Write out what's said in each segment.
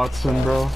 Wattson, bro.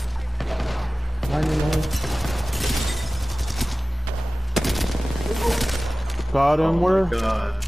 Got him, where? Oh god.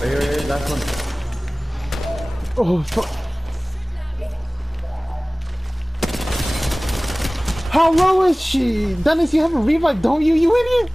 Right here, right here, last one. Oh, fuck. How low is she? Dennis, you have a revive, don't you, you idiot?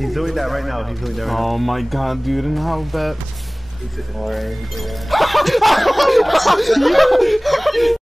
He's doing that right now. He's doing that right Oh my god, dude, and how bad? He's He's ignoring.